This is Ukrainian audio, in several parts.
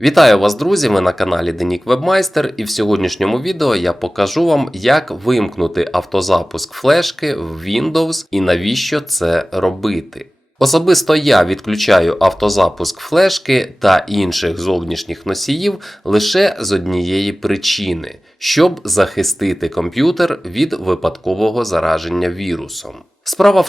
Вітаю вас, друзі! Ви на каналі Денік Вебмайстер, і в сьогоднішньому відео я покажу вам, як вимкнути автозапуск флешки в Windows і навіщо це робити. Особисто я відключаю автозапуск флешки та інших зовнішніх носіїв лише з однієї причини, щоб захистити комп'ютер від випадкового зараження вірусом. Справа в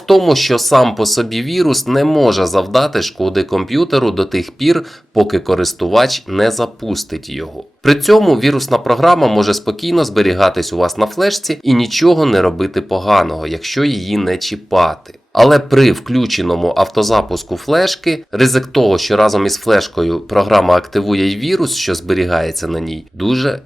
тому, що сам по собі вірус не може завдати шкоди комп'ютеру до тих пір, поки користувач не запустить його. При цьому вірусна програма може спокійно зберігатись у вас на флешці і нічого не робити поганого, якщо її не чіпати. Але при включеному автозапуску флешки ризик того, що разом із флешкою програма активує й вірус, що зберігається на ній, дуже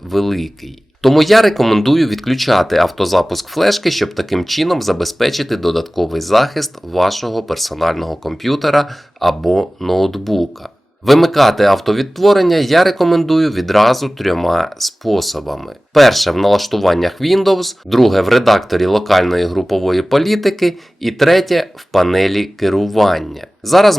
великий. Тому я рекомендую відключати автозапуск флешки, щоб таким чином забезпечити додатковий захист вашого персонального комп'ютера або ноутбука. Вимикати автовідтворення я рекомендую відразу трьома способами: перше в налаштуваннях Windows, друге в редакторі локальної групової політики, і третє в панелі керування. Зараз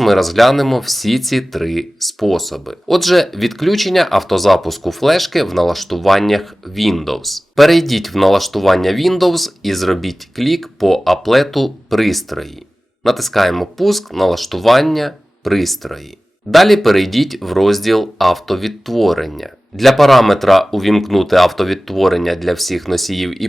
ми розглянемо всі ці три способи. Отже, відключення автозапуску флешки в налаштуваннях Windows. Перейдіть в налаштування Windows і зробіть клік по аплету пристрої. Натискаємо Пуск налаштування пристрої. Далі перейдіть в розділ автовідтворення. Для параметра Увімкнути автовідтворення для всіх носіїв і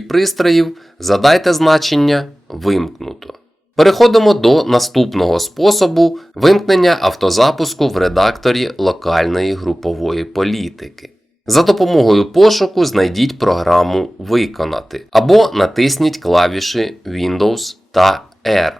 пристроїв задайте значення Вимкнуто. Переходимо до наступного способу вимкнення автозапуску в редакторі локальної групової політики. За допомогою пошуку знайдіть програму Виконати або натисніть клавіші Windows та R.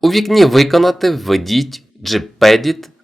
У вікні Виконати введіть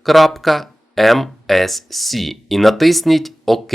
gpedit.msc і натисніть ОК.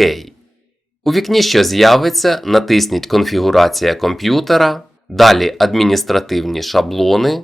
У вікні, що з'явиться, натисніть Конфігурація комп'ютера, далі адміністративні шаблони,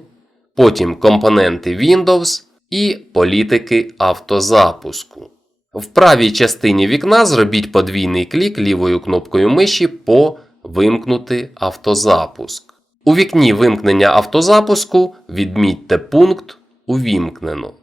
потім компоненти Windows і політики автозапуску. В правій частині вікна зробіть подвійний клік лівою кнопкою миші по Вимкнути автозапуск. У вікні вимкнення автозапуску відмітьте пункт Увімкнено.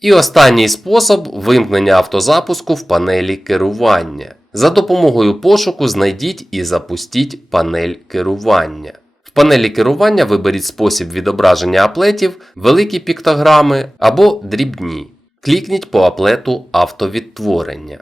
І останній спосіб вимкнення автозапуску в панелі керування. За допомогою пошуку знайдіть і запустіть панель керування. В панелі керування виберіть спосіб відображення аплетів, великі піктограми або дрібні. Клікніть по аплету автовідтворення.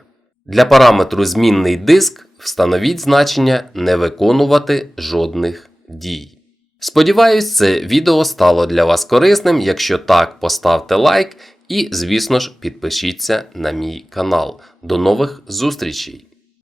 Для параметру Змінний диск встановіть значення Не виконувати жодних дій. Сподіваюсь, це відео стало для вас корисним. Якщо так, поставте лайк і, звісно ж, підпишіться на мій канал. До нових зустрічей!